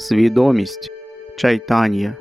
Свідомість Чайтанія.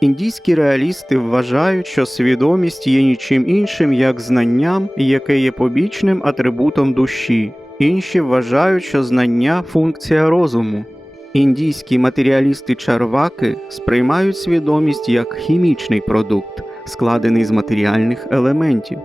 Індійські реалісти вважають, що свідомість є нічим іншим, як знанням, яке є побічним атрибутом душі. Інші вважають, що знання функція розуму. Індійські матеріалісти чарваки сприймають свідомість як хімічний продукт, складений з матеріальних елементів.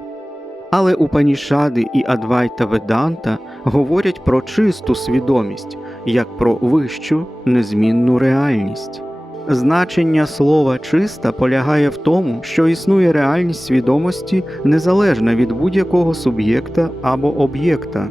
Але Упанішади і Адвайта Веданта говорять про чисту свідомість, як про вищу незмінну реальність. Значення слова чиста полягає в тому, що існує реальність свідомості незалежна від будь-якого суб'єкта або об'єкта.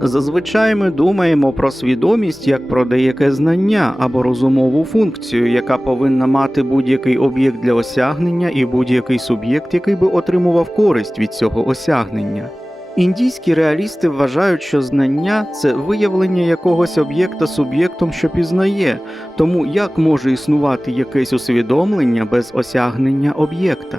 Зазвичай ми думаємо про свідомість як про деяке знання або розумову функцію, яка повинна мати будь-який об'єкт для осягнення і будь-який суб'єкт, який би отримував користь від цього осягнення. Індійські реалісти вважають, що знання це виявлення якогось об'єкта суб'єктом, що пізнає, тому як може існувати якесь усвідомлення без осягнення об'єкта.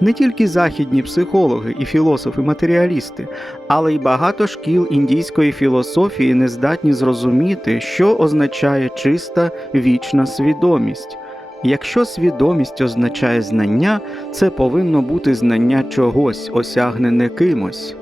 Не тільки західні психологи і філософи-матеріалісти, але й багато шкіл індійської філософії не здатні зрозуміти, що означає чиста вічна свідомість. Якщо свідомість означає знання, це повинно бути знання чогось, осягнене кимось.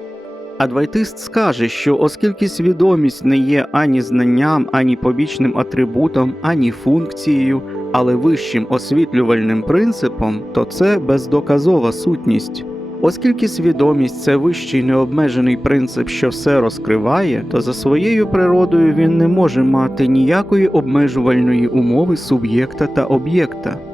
Адвайтист скаже, що оскільки свідомість не є ані знанням, ані побічним атрибутом, ані функцією, але вищим освітлювальним принципом, то це бездоказова сутність. Оскільки свідомість це вищий необмежений принцип, що все розкриває, то за своєю природою він не може мати ніякої обмежувальної умови суб'єкта та об'єкта.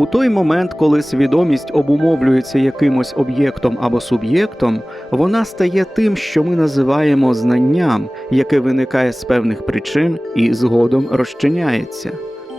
У той момент, коли свідомість обумовлюється якимось об'єктом або суб'єктом, вона стає тим, що ми називаємо знанням, яке виникає з певних причин і згодом розчиняється.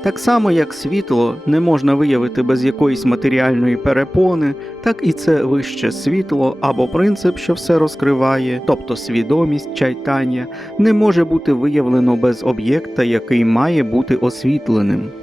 Так само, як світло не можна виявити без якоїсь матеріальної перепони, так і це вище світло або принцип, що все розкриває, тобто свідомість чайтання, не може бути виявлено без об'єкта, який має бути освітленим.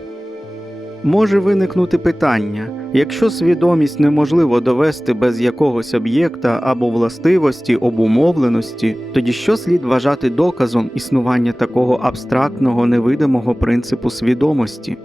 Може виникнути питання: якщо свідомість неможливо довести без якогось об'єкта або властивості обумовленості, тоді що слід вважати доказом існування такого абстрактного невидимого принципу свідомості?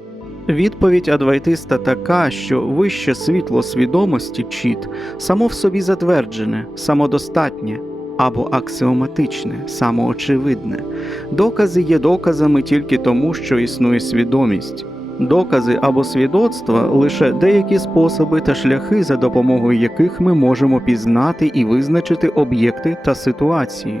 Відповідь адвайтиста така, що вище світло свідомості чіт само в собі затверджене, самодостатнє або аксіоматичне, самоочевидне. Докази є доказами тільки тому, що існує свідомість. Докази або свідоцтва лише деякі способи та шляхи, за допомогою яких ми можемо пізнати і визначити об'єкти та ситуації.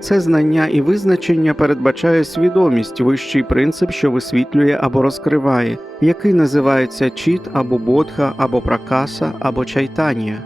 Це знання і визначення передбачає свідомість, вищий принцип, що висвітлює або розкриває, який називається чіт або бодха, або пракаса, або чайтанія.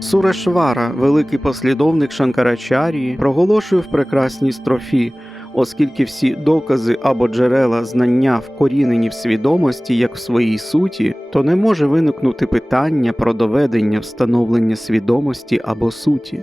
Сурешвара, великий послідовник Шанкарачарії, проголошує в прекрасній строфі оскільки всі докази або джерела знання вкорінені в свідомості як в своїй суті, то не може виникнути питання про доведення встановлення свідомості або суті.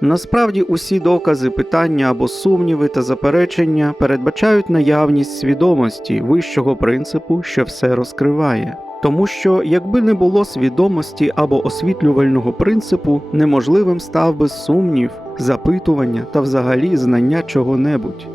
Насправді усі докази, питання або сумніви та заперечення передбачають наявність свідомості вищого принципу, що все розкриває. Тому що, якби не було свідомості або освітлювального принципу, неможливим став би сумнів, запитування та взагалі знання чого-небудь.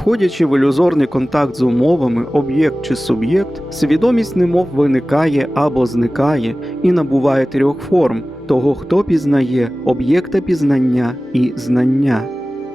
Входячи в ілюзорний контакт з умовами, об'єкт чи суб'єкт, свідомість немов виникає або зникає і набуває трьох форм того, хто пізнає, об'єкта пізнання і знання.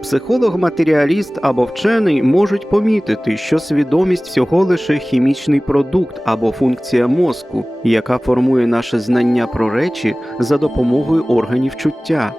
Психолог-матеріаліст або вчений можуть помітити, що свідомість всього лише хімічний продукт або функція мозку, яка формує наше знання про речі за допомогою органів чуття.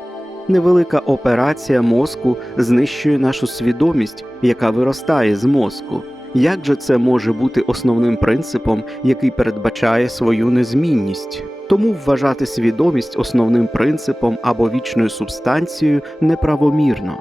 Невелика операція мозку знищує нашу свідомість, яка виростає з мозку. Як же це може бути основним принципом, який передбачає свою незмінність? Тому вважати свідомість основним принципом або вічною субстанцією неправомірно.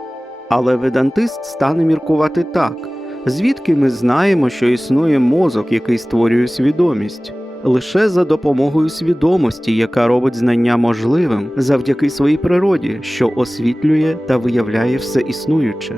Але ведантист стане міркувати так, звідки ми знаємо, що існує мозок, який створює свідомість, лише за допомогою свідомості, яка робить знання можливим завдяки своїй природі, що освітлює та виявляє все існуюче.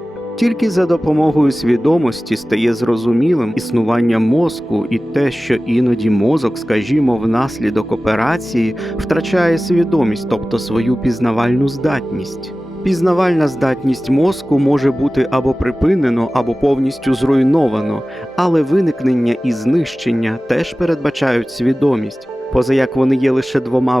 Тільки за допомогою свідомості стає зрозумілим існування мозку і те, що іноді мозок, скажімо, внаслідок операції втрачає свідомість, тобто свою пізнавальну здатність. Пізнавальна здатність мозку може бути або припинено, або повністю зруйновано, але виникнення і знищення теж передбачають свідомість, поза як вони є лише двома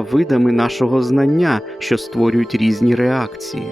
видами нашого знання, що створюють різні реакції.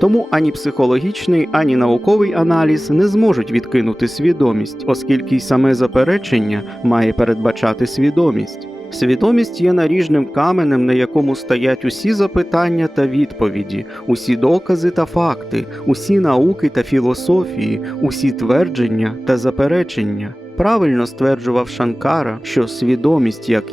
Тому ані психологічний, ані науковий аналіз не зможуть відкинути свідомість, оскільки й саме заперечення має передбачати свідомість. Свідомість є наріжним каменем, на якому стоять усі запитання та відповіді, усі докази та факти, усі науки та філософії, усі твердження та заперечення. Правильно стверджував Шанкара, що свідомість як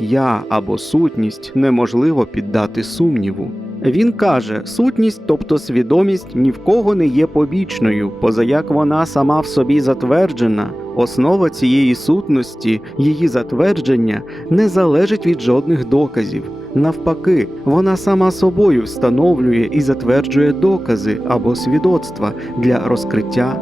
я або сутність неможливо піддати сумніву. Він каже, сутність, тобто свідомість, ні в кого не є побічною, позаяк вона сама в собі затверджена. Основа цієї сутності, її затвердження, не залежить від жодних доказів. Навпаки, вона сама собою встановлює і затверджує докази або свідоцтва для розкриття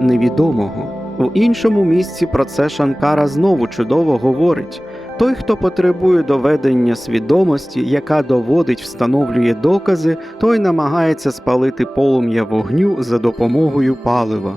невідомого. В іншому місці про це Шанкара знову чудово говорить. Той, хто потребує доведення свідомості, яка доводить, встановлює докази, той намагається спалити полум'я вогню за допомогою палива.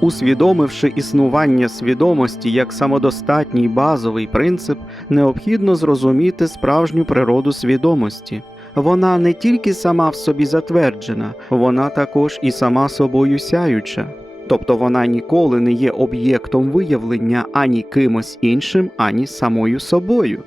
Усвідомивши існування свідомості як самодостатній базовий принцип, необхідно зрозуміти справжню природу свідомості. Вона не тільки сама в собі затверджена, вона також і сама собою сяюча. Тобто вона ніколи не є об'єктом виявлення ані кимось іншим, ані самою собою.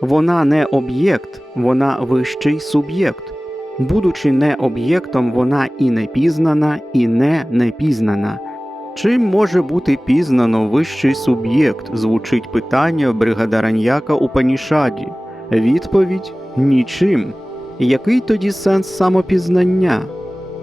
Вона не об'єкт, вона вищий суб'єкт. Будучи не об'єктом, вона і не пізнана, і не непізнана. Чим може бути пізнано вищий суб'єкт? звучить питання бригадараньяка у Панішаді. Відповідь нічим. Який тоді сенс самопізнання?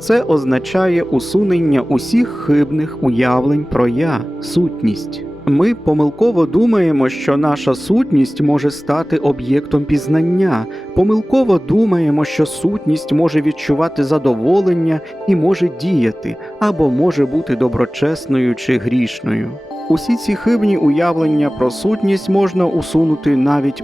Це означає усунення усіх хибних уявлень про я, сутність. Ми помилково думаємо, що наша сутність може стати об'єктом пізнання. Помилково думаємо, що сутність може відчувати задоволення і може діяти, або може бути доброчесною чи грішною. Усі ці хибні уявлення про сутність можна усунути навіть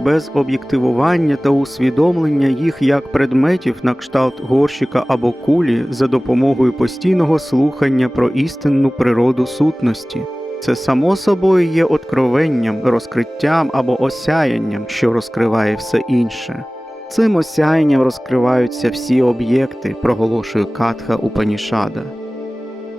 без об'єктивування та усвідомлення їх як предметів на кшталт горщика або кулі за допомогою постійного слухання про істинну природу сутності. Це само собою є откровенням, розкриттям або осяянням, що розкриває все інше. Цим осяянням розкриваються всі об'єкти, проголошує Катха Упанішада.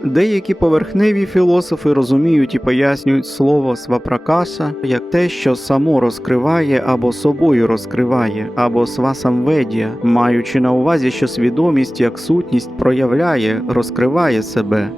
Деякі поверхневі філософи розуміють і пояснюють слово свапракаса як те, що само розкриває або собою розкриває, або свасамведія, маючи на увазі, що свідомість як сутність проявляє, розкриває себе.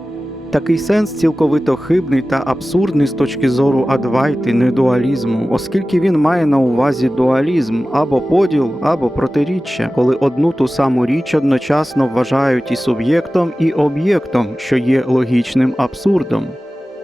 Такий сенс цілковито хибний та абсурдний з точки зору адвайти, не дуалізму, оскільки він має на увазі дуалізм або поділ, або протиріччя, коли одну ту саму річ одночасно вважають і суб'єктом, і об'єктом, що є логічним абсурдом.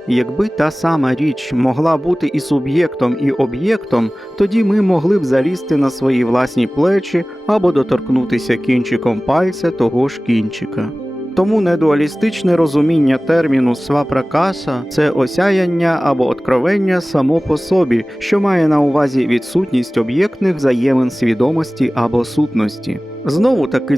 Якби та сама річ могла бути і суб'єктом, і об'єктом, тоді ми могли б залізти на свої власні плечі або доторкнутися кінчиком пальця того ж кінчика. Тому недуалістичне розуміння терміну свапракаса це осяяння або откровення само по собі, що має на увазі відсутність об'єктних взаємин свідомості або сутності. Знову таки,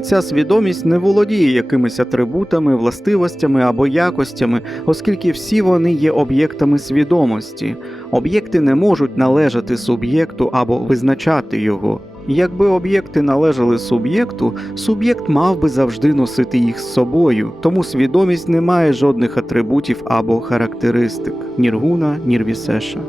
ця свідомість не володіє якимись атрибутами, властивостями або якостями, оскільки всі вони є об'єктами свідомості. Об'єкти не можуть належати суб'єкту або визначати його. Якби об'єкти належали суб'єкту, суб'єкт мав би завжди носити їх з собою, тому свідомість не має жодних атрибутів або характеристик ніргуна, нірвісеша.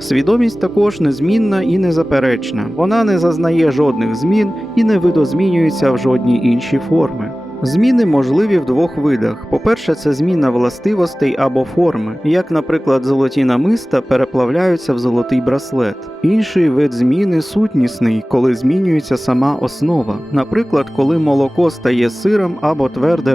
Свідомість також незмінна і незаперечна, вона не зазнає жодних змін і не видозмінюється в жодній іншій форми. Зміни можливі в двох видах. По-перше, це зміна властивостей або форми, як, наприклад, золоті намиста переплавляються в золотий браслет. Інший вид зміни сутнісний, коли змінюється сама основа. Наприклад, коли молоко стає сиром або тверда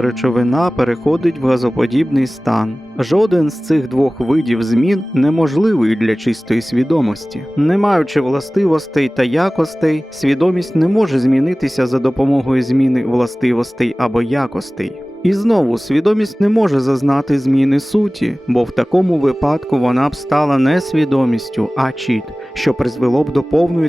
речовина переходить в газоподібний стан. Жоден з цих двох видів змін неможливий для чистої свідомості. Не маючи властивостей та якостей, свідомість не може змінитися за допомогою зміни властивостей або якостей. І знову свідомість не може зазнати зміни суті, бо в такому випадку вона б стала не свідомістю, а чіт, що призвело б до повної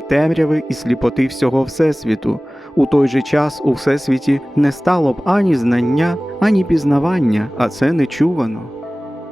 темряви і сліпоти всього Всесвіту. У той же час у всесвіті не стало б ані знання, ані пізнавання, а це нечувано.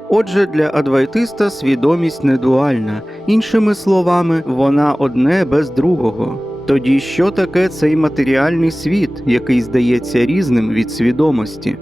Отже, для адвайтиста свідомість не дуальна, іншими словами, вона одне без другого. Тоді що таке цей матеріальний світ, який здається різним від свідомості?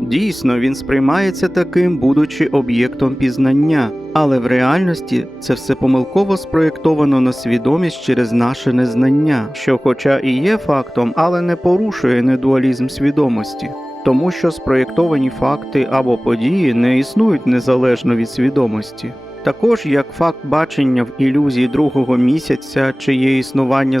Дійсно, він сприймається таким, будучи об'єктом пізнання, але в реальності це все помилково спроєктовано на свідомість через наше незнання, що, хоча і є фактом, але не порушує недуалізм свідомості. Тому що спроєктовані факти або події не існують незалежно від свідомості. Також як факт бачення в ілюзії другого місяця, чиє існування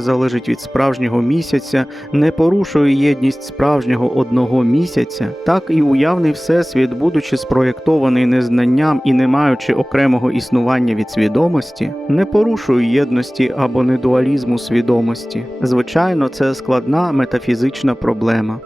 залежить від справжнього місяця, не порушує єдність справжнього одного місяця, так і уявний всесвіт, будучи спроєктований незнанням і не маючи окремого існування від свідомості, не порушує єдності або недуалізму свідомості. Звичайно, це складна метафізична проблема.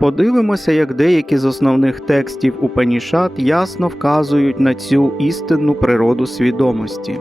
Подивимося, як деякі з основних текстів Упанішат ясно вказують на цю істинну природу свідомості.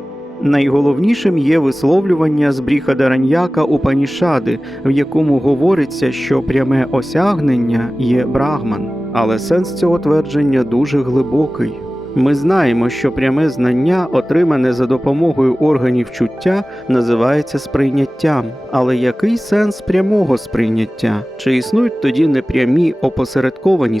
Найголовнішим є висловлювання з Бріхадараньяка Упанішади, в якому говориться, що пряме осягнення є брахман, але сенс цього твердження дуже глибокий. Ми знаємо, що пряме знання, отримане за допомогою органів чуття, називається сприйняттям. Але який сенс прямого сприйняття? Чи існують тоді непрямі опосередковані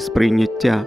сприйняття?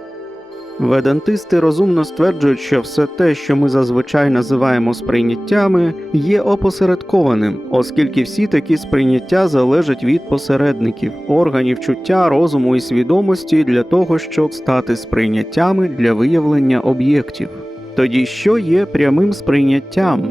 Ведантисти розумно стверджують, що все те, що ми зазвичай називаємо сприйняттями, є опосередкованим, оскільки всі такі сприйняття залежать від посередників, органів чуття, розуму і свідомості для того, щоб стати сприйняттями для виявлення об'єктів. Тоді що є прямим сприйняттям?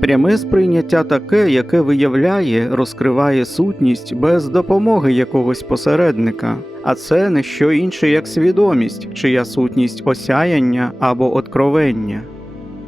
Пряме сприйняття таке, яке виявляє, розкриває сутність без допомоги якогось посередника, а це не що інше як свідомість, чия сутність осяяння або откровення.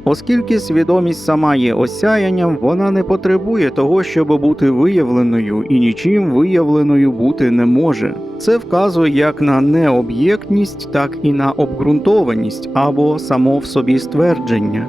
Оскільки свідомість сама є осяянням, вона не потребує того, щоб бути виявленою, і нічим виявленою бути не може. Це вказує як на необ'єктність, так і на обґрунтованість або само в собі ствердження.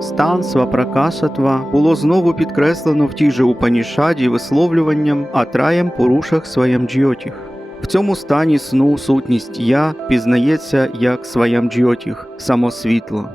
Стан свапракасатва було знову підкреслено в тій же Упанішаді висловлюванням Атраєм порушах своєм джйотіх. В цьому стані сну сутність я пізнається як своям джотіх, само світло.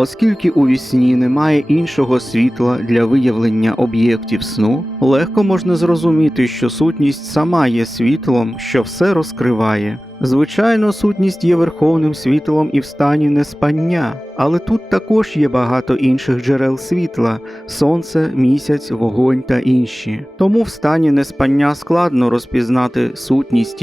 Оскільки у вісні немає іншого світла для виявлення об'єктів сну, легко можна зрозуміти, що сутність сама є світлом, що все розкриває. Звичайно, сутність є верховним світлом і в стані неспання, але тут також є багато інших джерел світла сонце, місяць, вогонь та інші. Тому в стані неспання складно розпізнати сутність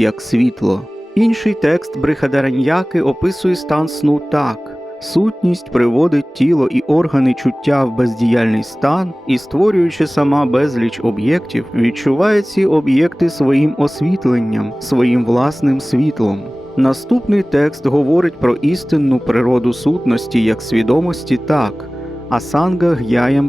як світло. Інший текст Брихадараньяки описує стан сну так. Сутність приводить тіло і органи чуття в бездіяльний стан і, створюючи сама безліч об'єктів, відчуває ці об'єкти своїм освітленням, своїм власним світлом. Наступний текст говорить про істинну природу сутності як свідомості так, а санга г'яєм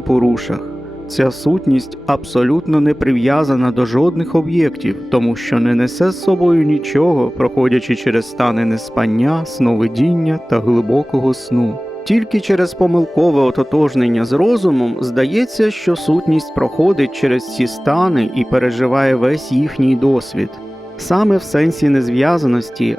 порушах. Ця сутність абсолютно не прив'язана до жодних об'єктів, тому що не несе з собою нічого, проходячи через стани неспання, сновидіння та глибокого сну. Тільки через помилкове ототожнення з розумом здається, що сутність проходить через ці стани і переживає весь їхній досвід. Саме в сенсі незв'язаності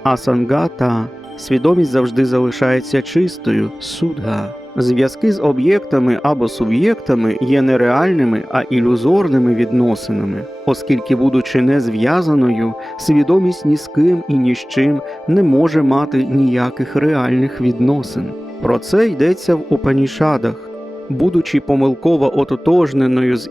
асангата свідомість завжди залишається чистою судга. Зв'язки з об'єктами або суб'єктами є не реальними, а ілюзорними відносинами, оскільки, будучи не зв'язаною, свідомість ні з ким і ні з чим не може мати ніяких реальних відносин. Про це йдеться в Упанішадах. Будучи помилково ототожненою з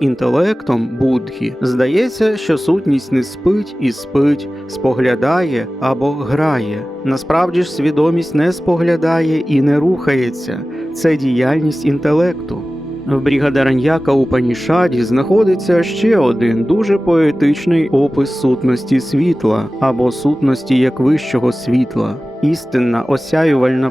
інтелектом Будхі, здається, що сутність не спить і спить, споглядає або грає. Насправді ж свідомість не споглядає і не рухається, це діяльність інтелекту. В Брігадараньяка у Панішаді знаходиться ще один дуже поетичний опис сутності світла або сутності як вищого світла. Істинна осяювальна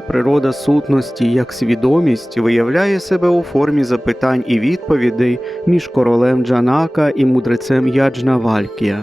природа сутності як свідомість виявляє себе у формі запитань і відповідей між королем Джанака і мудрецем Яджнавалькія.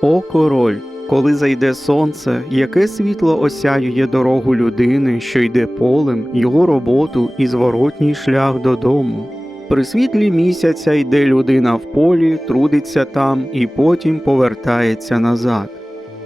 О король! Коли зайде сонце, яке світло осяює дорогу людини, що йде полем, його роботу і зворотній шлях додому. При світлі місяця йде людина в полі, трудиться там і потім повертається назад.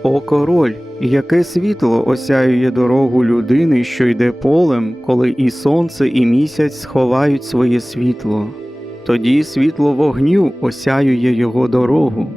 О король, яке світло осяює дорогу людини, що йде полем, коли і сонце, і місяць сховають своє світло. Тоді світло вогню осяює його дорогу.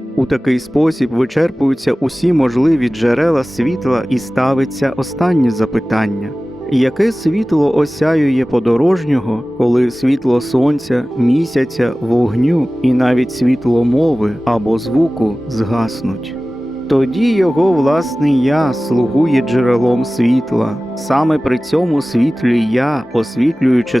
У такий спосіб вичерпуються усі можливі джерела світла і ставиться останнє запитання. Яке світло осяює подорожнього, коли світло сонця, місяця, вогню і навіть світло мови або звуку згаснуть? Тоді його власний я слугує джерелом світла. Саме при цьому світлі я, освітлюючи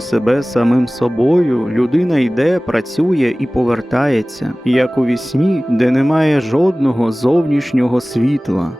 себе самим собою, людина йде, працює і повертається, як у вісні, де немає жодного зовнішнього світла.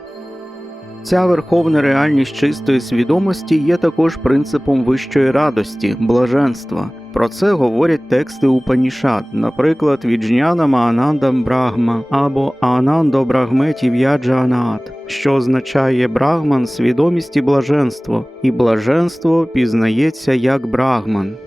Ця верховна реальність чистої свідомості є також принципом вищої радості, блаженства. Про це говорять тексти Упанішад, наприклад, Віджняна Маанандам Брахма або Анандо Брахметі В'яджанаат, що означає Брахман свідомість і блаженство, і блаженство пізнається як Брахман.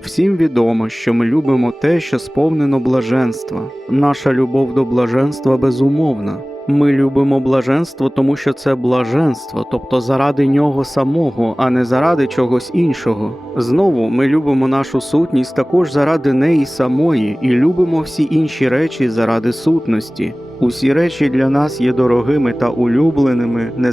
Всім відомо, що ми любимо те, що сповнено блаженства. Наша любов до блаженства безумовна. Ми любимо блаженство, тому що це блаженство, тобто заради нього самого, а не заради чогось іншого. Знову ми любимо нашу сутність також заради неї самої, і любимо всі інші речі заради сутності. Усі речі для нас є дорогими та улюбленими не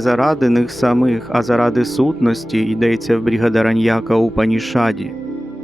заради них самих, а заради сутності, йдеться в Брігадараньяка у Панішаді.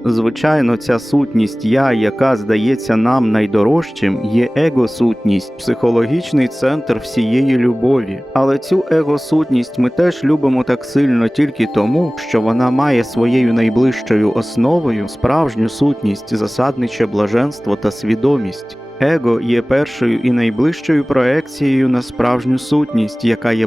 Звичайно, ця сутність я, яка здається нам найдорожчим, є его-сутність, психологічний центр всієї любові. Але цю его-сутність ми теж любимо так сильно тільки тому, що вона має своєю найближчою основою справжню сутність, засадниче блаженство та свідомість. Его є першою і найближчою проекцією на справжню сутність, яка є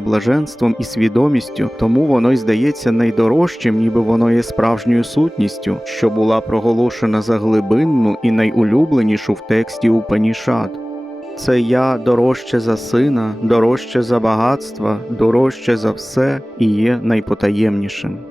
блаженством і свідомістю, тому воно й здається найдорожчим, ніби воно є справжньою сутністю, що була проголошена за глибинну і найулюбленішу в тексті Упанішад. Це я дорожче за сина, дорожче за багатства, дорожче за все і є найпотаємнішим.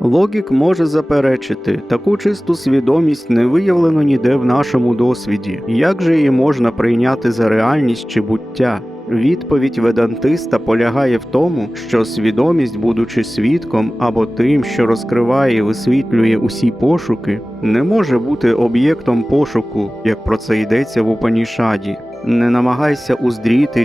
Логік може заперечити, таку чисту свідомість не виявлено ніде в нашому досвіді. Як же її можна прийняти за реальність чи буття? Відповідь ведантиста полягає в тому, що свідомість, будучи свідком або тим, що розкриває і висвітлює усі пошуки, не може бути об'єктом пошуку, як про це йдеться в Упанішаді. Не намагайся уздріти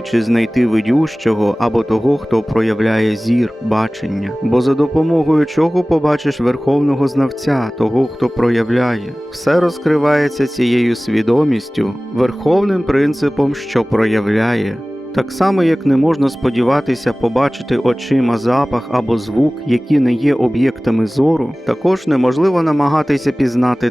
чи знайти видющого або того, хто проявляє зір, бачення, бо за допомогою чого побачиш верховного знавця, того, хто проявляє, все розкривається цією свідомістю, верховним принципом, що проявляє. Так само, як не можна сподіватися побачити очима запах або звук, які не є об'єктами зору, також неможливо намагатися пізнати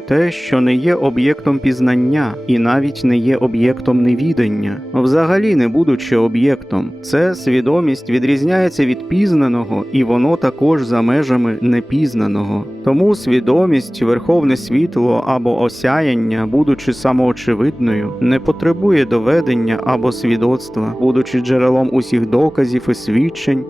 те, що не є об'єктом пізнання, і навіть не є об'єктом невідання, взагалі не будучи об'єктом. Це свідомість відрізняється від пізнаного, і воно також за межами непізнаного. Тому свідомість, верховне світло або осяяння, будучи самоочевидною, не потребує доведення або свідоцтва, будучи джерелом усіх доказів і свідчень,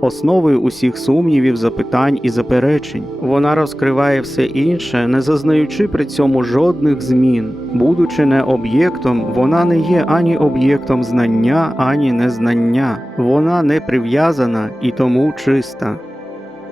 основою усіх сумнівів, запитань і заперечень. Вона розкриває все інше, не зазнаючи при цьому жодних змін. Будучи не об'єктом, вона не є ані об'єктом знання, ані незнання. Вона не прив'язана і тому чиста.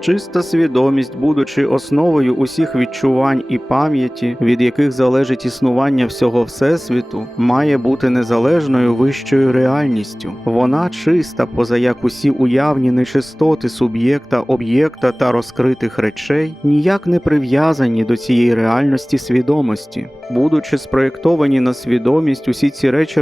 Чиста свідомість, будучи основою усіх відчувань і пам'яті, від яких залежить існування всього Всесвіту, має бути незалежною вищою реальністю. Вона чиста, поза як усі уявні нечистоти суб'єкта, об'єкта та розкритих речей, ніяк не прив'язані до цієї реальності свідомості. Будучи спроєктовані на свідомість, усі ці речі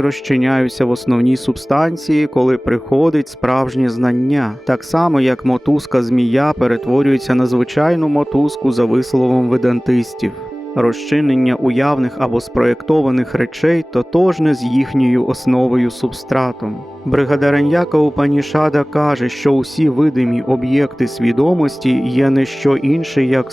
розчиняються в основній субстанції, коли приходить справжнє знання, так само як мотузка змія перетворюється на звичайну мотузку за висловом ведантистів. Розчинення уявних або спроєктованих речей тотожне з їхньою основою субстратом. Бригадараньяка Упанішада каже, що усі видимі об'єкти свідомості є не що інше як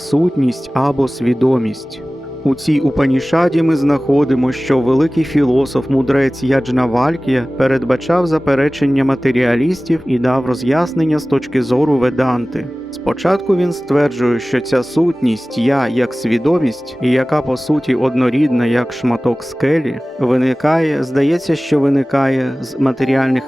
сутність або свідомість. У цій Упанішаді ми знаходимо, що великий філософ мудрець Яджнавалькія передбачав заперечення матеріалістів і дав роз'яснення з точки зору Веданти. Спочатку він стверджує, що ця сутність я як свідомість, і яка по суті однорідна як шматок скелі, виникає, здається, що виникає з матеріальних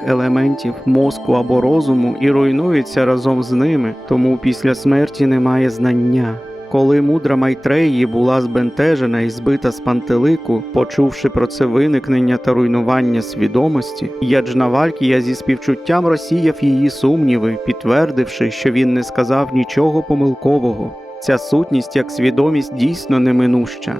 елементів мозку або розуму і руйнується разом з ними, тому після смерті немає знання. Коли мудра Майтреї була збентежена і збита з пантелику, почувши про це виникнення та руйнування свідомості, Яджнавалькія зі співчуттям розсіяв її сумніви, підтвердивши, що він не сказав нічого помилкового. Ця сутність як свідомість дійсно неминуща,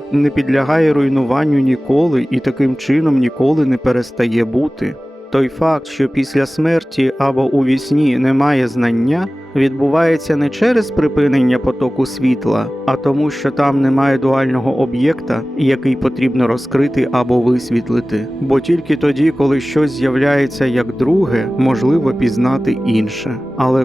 не підлягає руйнуванню ніколи і таким чином ніколи не перестає бути. Той факт, що після смерті або у вісні немає знання, відбувається не через припинення потоку світла, а тому, що там немає дуального об'єкта, який потрібно розкрити або висвітлити. Бо тільки тоді, коли щось з'являється як друге, можливо пізнати інше. Але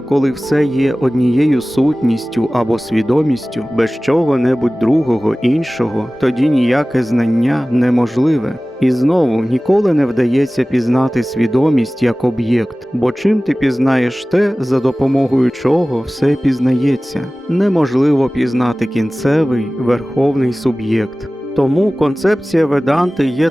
коли все є однією сутністю або свідомістю, без чого-небудь другого іншого, тоді ніяке знання неможливе. І знову ніколи не вдається пізнати свідомість як об'єкт, бо чим ти пізнаєш те, за допомогою чого все пізнається, неможливо пізнати кінцевий верховний суб'єкт. Тому концепція Веданти є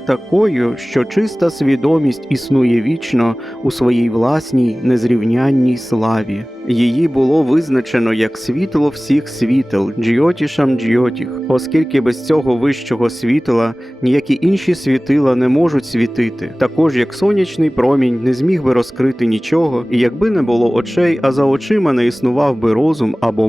такою, що чиста свідомість існує вічно у своїй власній незрівнянній славі. Її було визначено як світло всіх світел Джйотішам Джйотіх, оскільки без цього вищого світла ніякі інші світила не можуть світити, також як сонячний промінь не зміг би розкрити нічого, і якби не було очей, а за очима не існував би розум або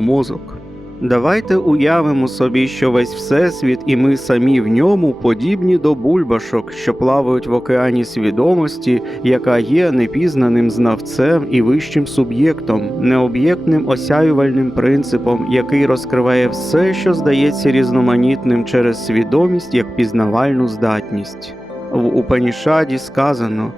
мозок. Давайте уявимо собі, що весь всесвіт і ми самі в ньому подібні до бульбашок, що плавають в океані свідомості, яка є непізнаним знавцем і вищим суб'єктом, необ'єктним осяювальним принципом, який розкриває все, що здається різноманітним через свідомість як пізнавальну здатність. В Упанішаді сказано: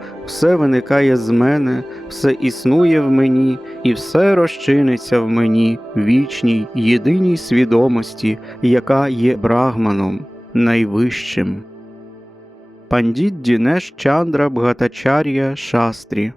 все виникає з мене, все існує в мені, і все розчиниться в мені, вічній, єдиній свідомості, яка є брахманом, найвищим. Пандіт Дінеш Чандра Бгатачар'я Шастрі